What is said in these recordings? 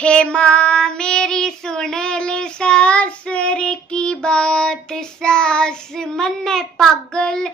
हे माँ, मेरी सुन ले सास, रे की बात सास। मन पागल,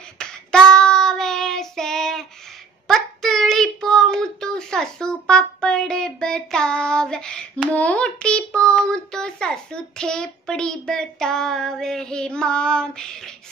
तावे पतली पोऊ तो ससु पापड़ बतावे। मोटी पोऊ तो ससु थेपड़ी बतावे। हे माँ,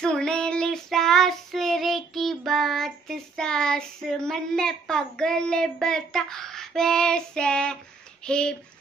सुन ले सास, रे की बात सास। मन पागल, बतावे से। हे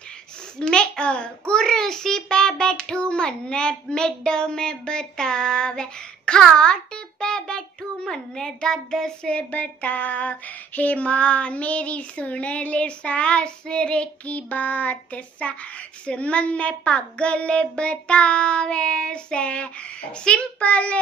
कुर्सी पे बैठू, मन मिड में बतावे। खाट पे बैठू, मन दाद से बता हे माँ, मेरी सुन ले सास रे की बात। सास मन पागल बतावे। से, सिंपल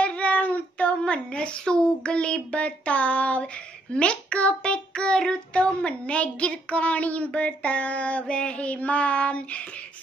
मन सूगली बतावे मेकअप करूँ तो मन गिरकानी बतावे हे माँ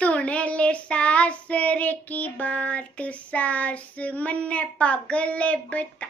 सुन ले सास रे की बात सास मन पागल बता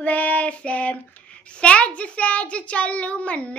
वैसे सहज सहज चलू मन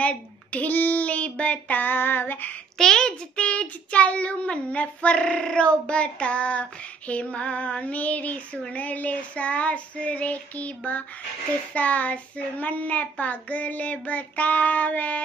ढिल्ली बतावे तेज तेज चलू मन फर्रो बता। हे माँ मेरी सुन ले सास रे की बात। सास मन पागल बता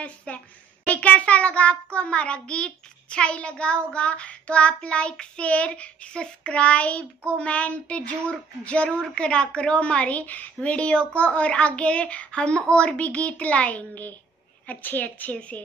से। ये कैसा लगा आपको? हमारा गीत अच्छा ही लगा होगा। तो आप लाइक शेयर सब्सक्राइब कमेंट ज़रूर ज़रूर करा करो हमारी वीडियो को। और आगे हम और भी गीत लाएँगे। अच्छे अच्छे से।